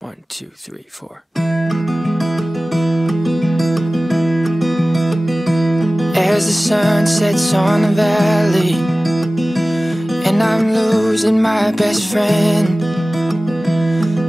One, two, three, four. As the sun sets on the valley, and I'm losing my best friend.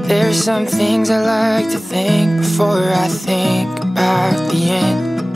There's some things I like to think before I think about the end.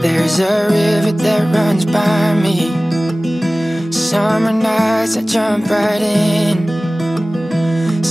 There's a river that runs by me. Summer nights I jump right in.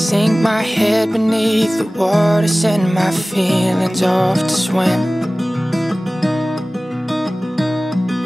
Sink my head beneath the water, send my feelings off to swim.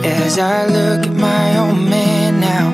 As I look at my old man now,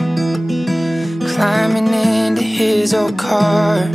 climbing into his old car,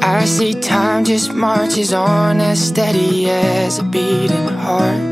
I see time just marches on as steady as a beating heart.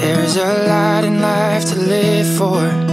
There's a lot in life to live for,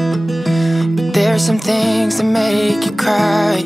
there's some things that make you cry.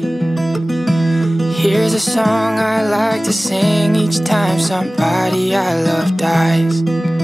Here's a song I like to sing each time somebody I love dies.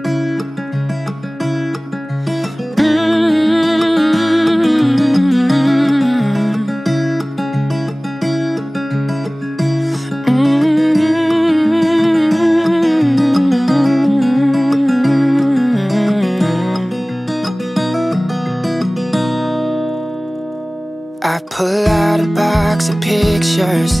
Pull out a box of pictures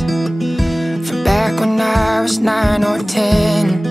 from back when I was nine or ten.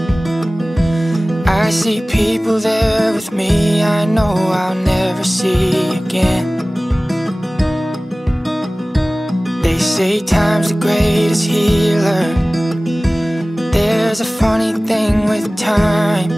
I see people there with me I know I'll never see again. They say time's the greatest healer. There's a funny thing with time.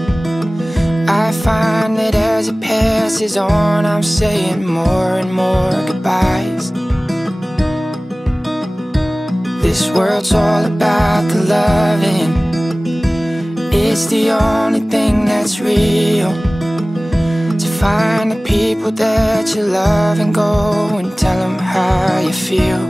I find that as it passes on, I'm saying more and more goodbyes. This world's all about the loving. It's the only thing that's real. To find the people that you love and go and tell them how you feel.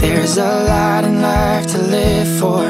There's a lot in life to live for,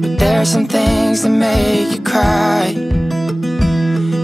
but there's some things that make you cry.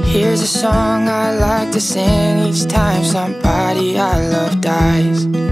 Here's a song I like to sing each time somebody I love dies.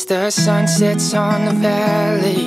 As the sun sets on the valley,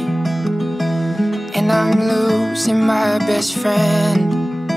and I'm losing my best friend.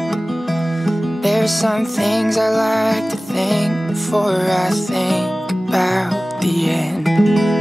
There's some things I like to think before I think about the end.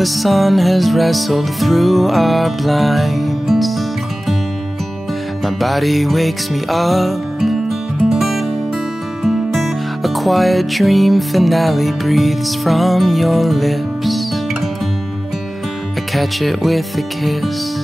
The sun has wrestled through our blinds, my body wakes me up. A quiet dream finale breathes from your lips. I catch it with a kiss.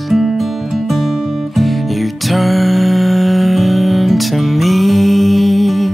You turn to me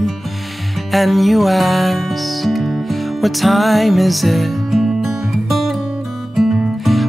and you ask, What time is it?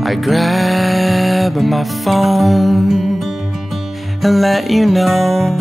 I grab my phone and let you know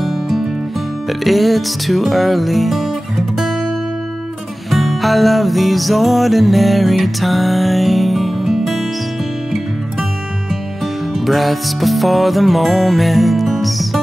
that it's too early. I love these ordinary times, breaths before the moments,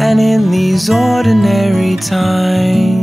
and in these ordinary times,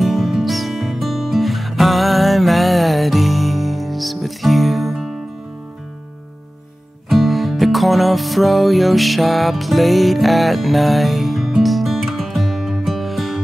corner froyo shop late at night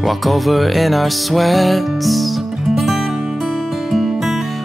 walk over in our sweats.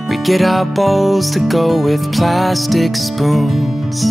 We get our bowls to go with plastic spoons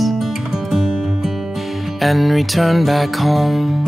and return back home.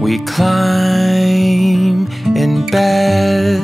We climb in bed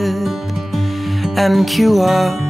and queue up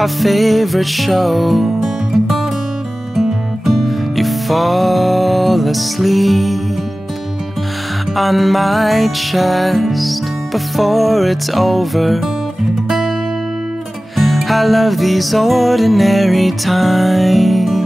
our favorite show. Fall asleep on my chest before it's over. I love these ordinary times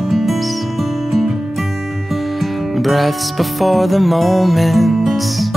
breaths before the moments.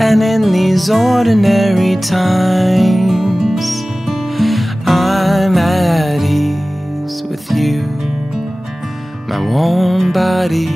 And in these ordinary times, I'm at ease with you, my warm body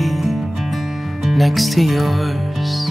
next to yours.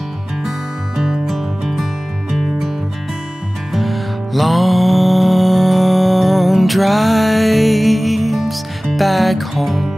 Long drives back home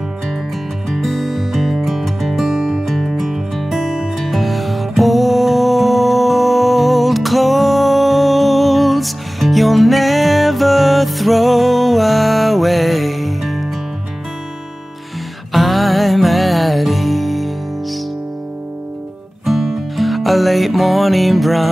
Old clothes you'll never throw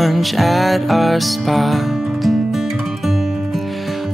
brunch at our spot.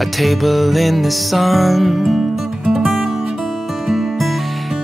A table in the sun.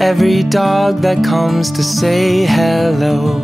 Every dog that comes to say hello.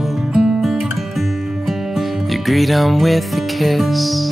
You greet them with a kiss.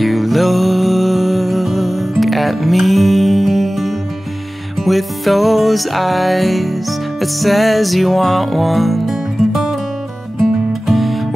You look at me with those eyes that says you want one.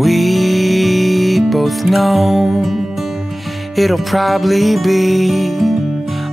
We both know it'll probably be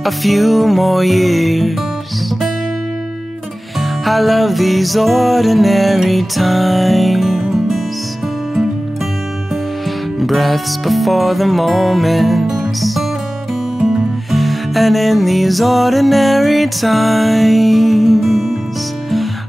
a few more years. I love these ordinary times breaths before the moments. And in these ordinary times,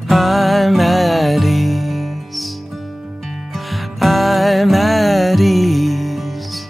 I'm at I'm at ease.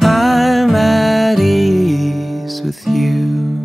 I'm at ease with you.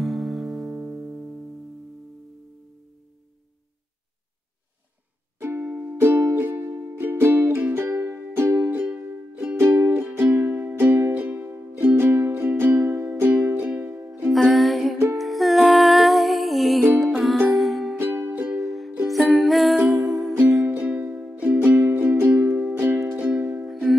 I'm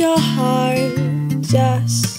your heart just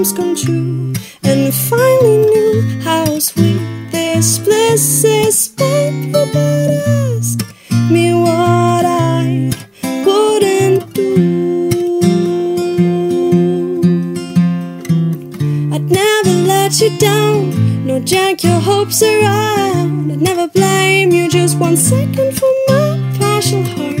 blame you just one second for my partial heart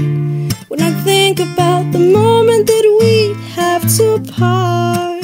when I think about the moment that we have to part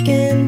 again,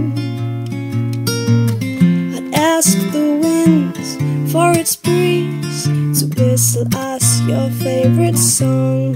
I'd ask the winds for its breeze to whistle us your favorite song.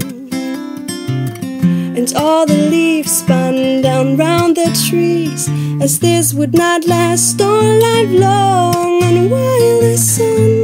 And all the leaves spun down round the trees, as this would not last all night long. And while the sun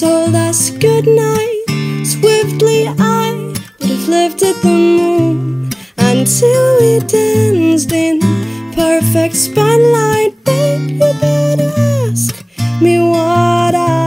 told us goodnight. Swiftly I would have lifted the moon until we danced in perfect spotlight. Babe, you better ask me what I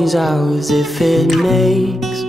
these hours if it makes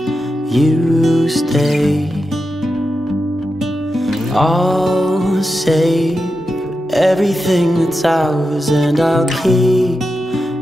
you stay. I'll save everything that's ours and I'll keep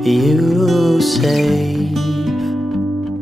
you safe.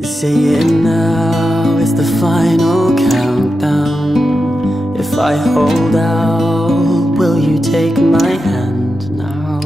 Say it now, it's the final countdown. If I hold out, will you take my hand now?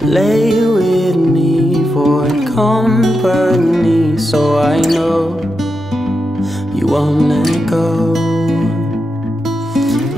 Lay with company so I know you won't let go.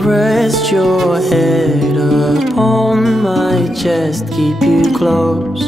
Rest your head upon my chest, keep you close.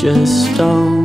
Just don't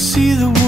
see the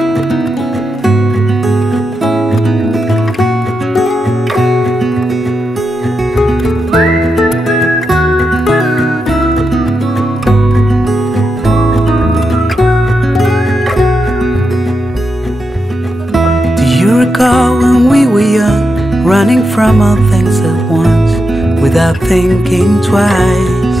twice.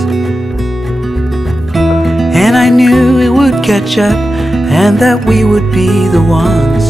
And I knew it would catch up and that we would be the ones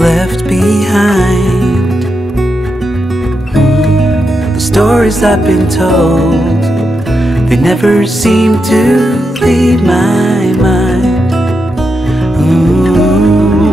left behind. The stories I've been told, they never seem to leave my mind.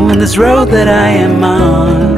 On And this road that I am on,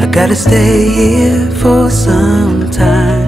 I gotta stay here for some time.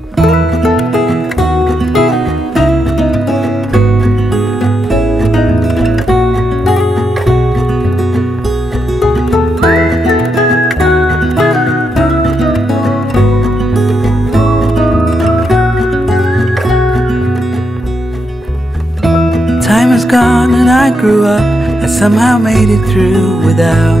Somehow made it through without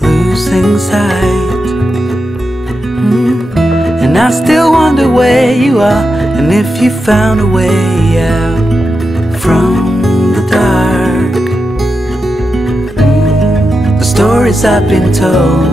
losing sight. Mm. And I still wonder where you are and if you found a way out from the dark. Hmm. The stories I've been told,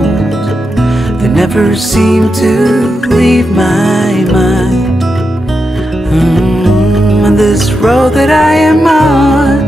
they never seem to leave my mind. Mm. And this road that I am on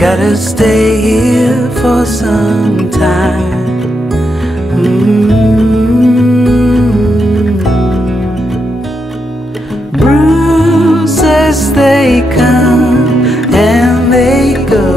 Gotta stay here for some time. Mm -hmm. Bruises they come and they go,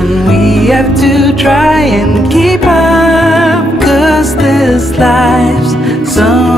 and we have to try and keep up. Cause this life's some.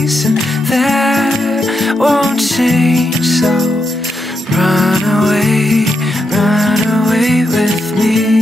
and that won't change. So run away run away with me.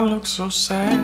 I look so sad.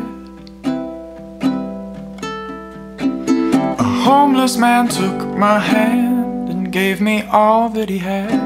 A homeless man took my hand and gave me all that he had.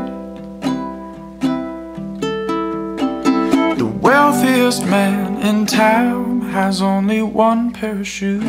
The wealthiest man in town has only one pair of shoes.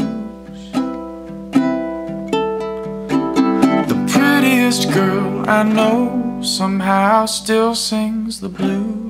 The prettiest girl I know somehow still sings the blues.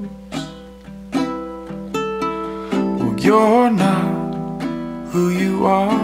You're not who you are.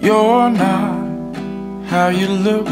You're not how you look.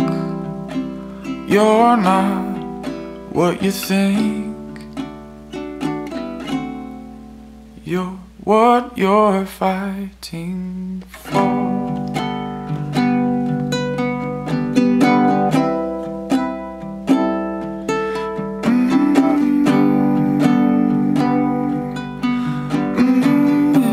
You're not what you think. You're what you're fighting for.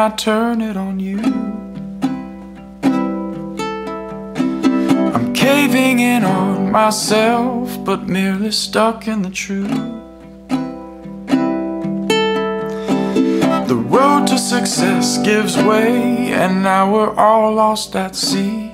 I turn it on you. I'm caving in on myself, but merely stuck in the truth. The road to success gives way, and now we're all lost at sea.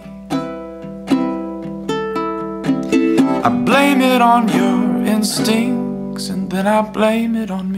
I blame it on your instincts, and then I blame it on me.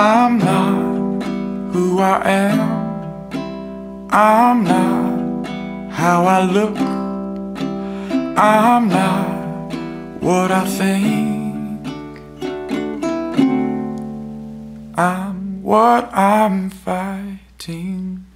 I'm not who I am. I'm not how I look. I'm not what I think. I'm what I'm fighting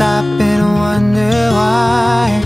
stop and wonder why.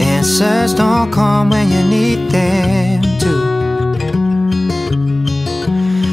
Answers don't come when you need them to.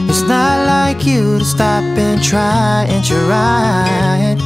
It's not like you to stop and try and try.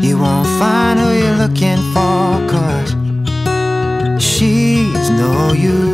You won't find who you're looking for, cause she's no you.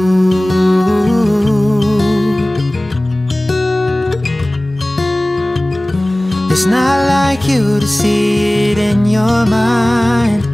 See it in your mind.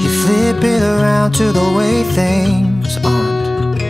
You flip it around to the way things aren't.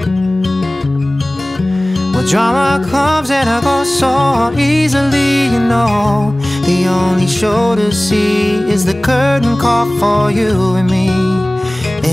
Well, drama comes and it goes so easily, you know. The only show to see is the curtain call for you and me.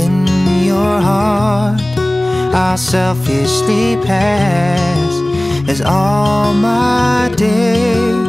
In your heart, I'll selfishly pass as all my days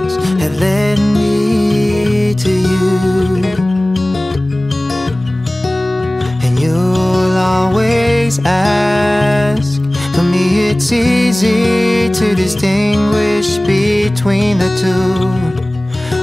ask. For me, it's easy to distinguish between the two.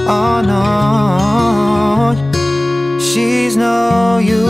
Oh no, she's no you.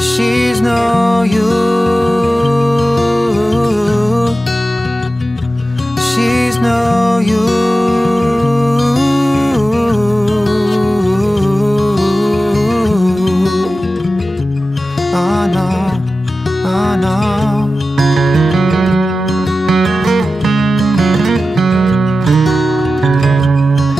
She's no you.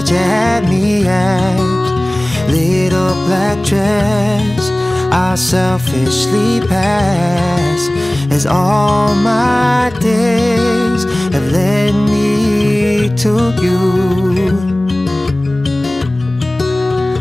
That you had me at. Little black dress, I'll selfishly pass as all my days have led me to you.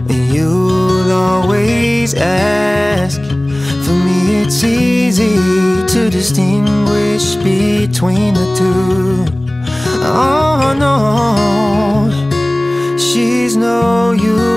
And you'll always ask. For me, it's easy to distinguish between the two. Oh no, she's no you.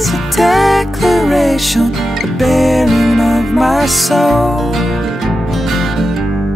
Is a declaration, a bearing of my soul.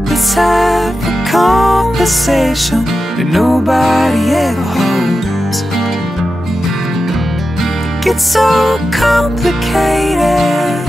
Let's have a conversation that nobody ever holds. It gets so complicated.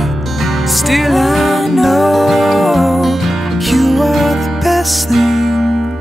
Still, I know you are the best thing.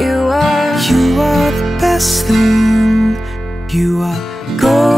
you are. You are the best thing. You are gold.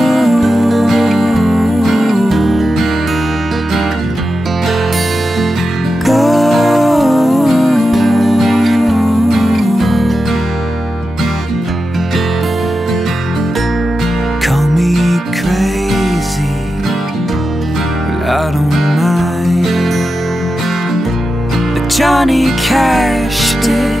Johnny Cash did.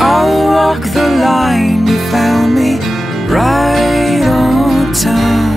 I'll walk the line. You found me right on time.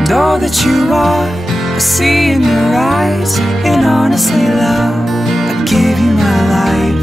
And all that you are, I see in your eyes. And honestly, love, I give you my life,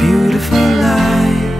beautiful life.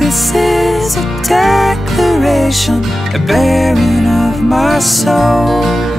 This is a declaration, a bearing of my soul.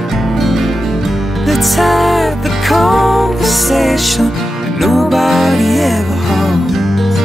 Let's have the conversation nobody ever holds.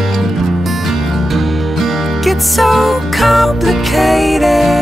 Gets so complicated.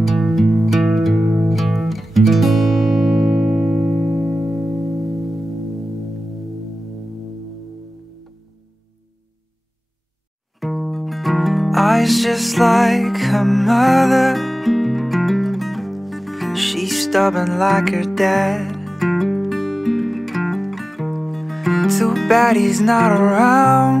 not around.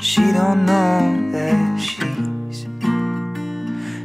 She don't know that she's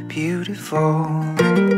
beautiful.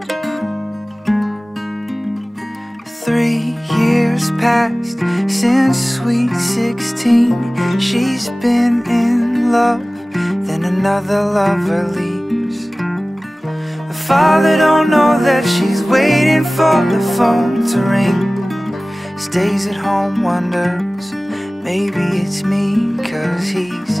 phone to ring. Stays at home, wonders, maybe it's me, cause he's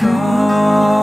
gone.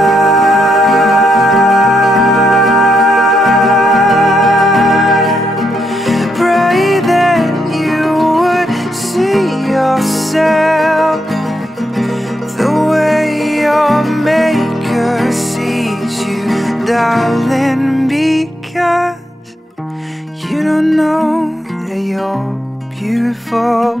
beautiful.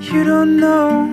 You don't know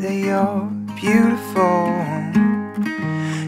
that you're beautiful.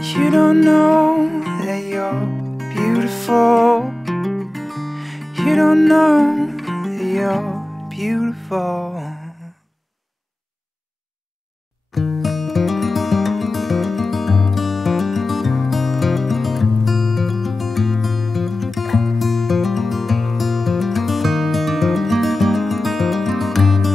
You don't know that you're beautiful. You don't know that you're beautiful.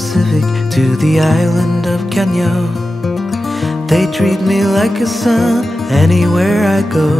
Pacific to the island of Kenya. They treat me like a son anywhere I go.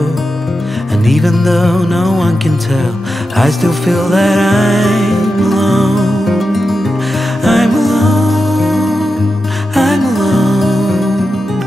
And even though no one can tell, I still feel that I'm alone. I'm alone, I'm alone,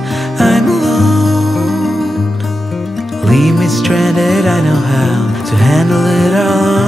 I'm alone. Leave me stranded, I know how to handle it all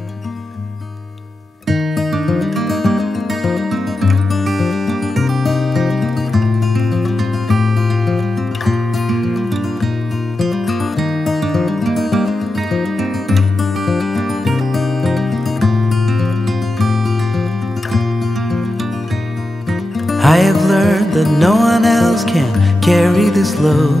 that no one else can carry this load.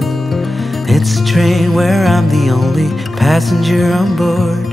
It's a train where I'm the only passenger on board.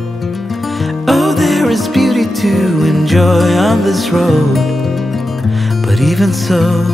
Oh, there is beauty to enjoy on this road. But even so,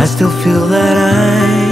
I still feel that I'm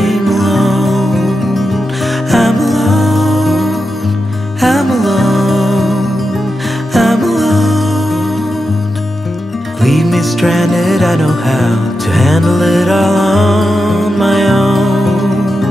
stranded, I know how to handle it all on my own.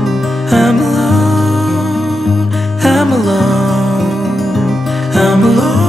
I'm alone, I'm alone, I'm alone.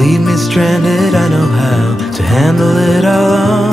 Leave me stranded, I know how to handle it all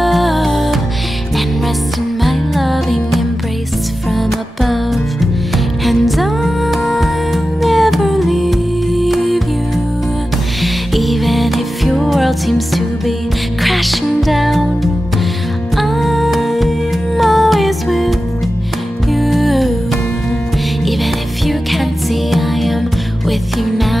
you can't see I am with you now.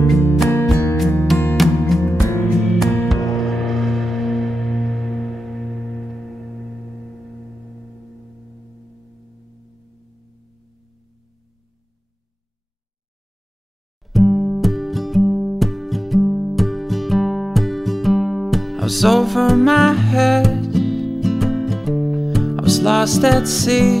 Lost at sea.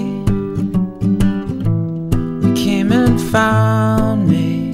You came and found me,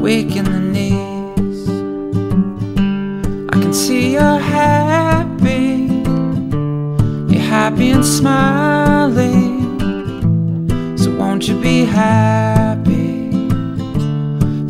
weak in the knees. I can see you're happy. You're happy and smiling. So won't you be happy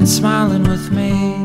and smiling with me?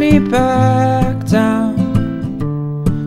Me back down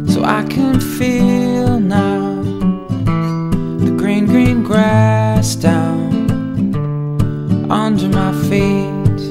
so I can feel now the green, green grass down under my feet.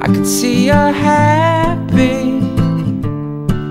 I can see you're happy,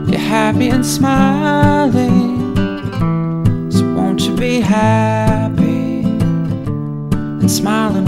you're happy and smiling. So won't you be happy and smiling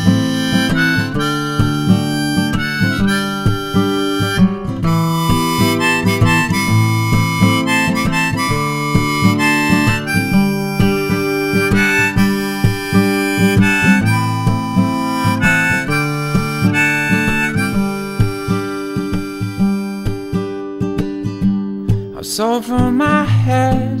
over my head.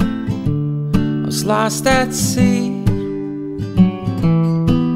I was lost at sea.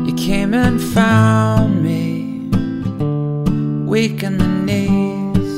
You came and found me, weak in the knees.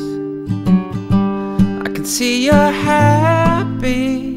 I can see you're happy.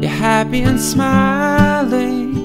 You're happy and smiling.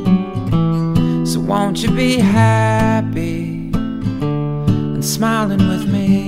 So won't you be happy and smiling with me?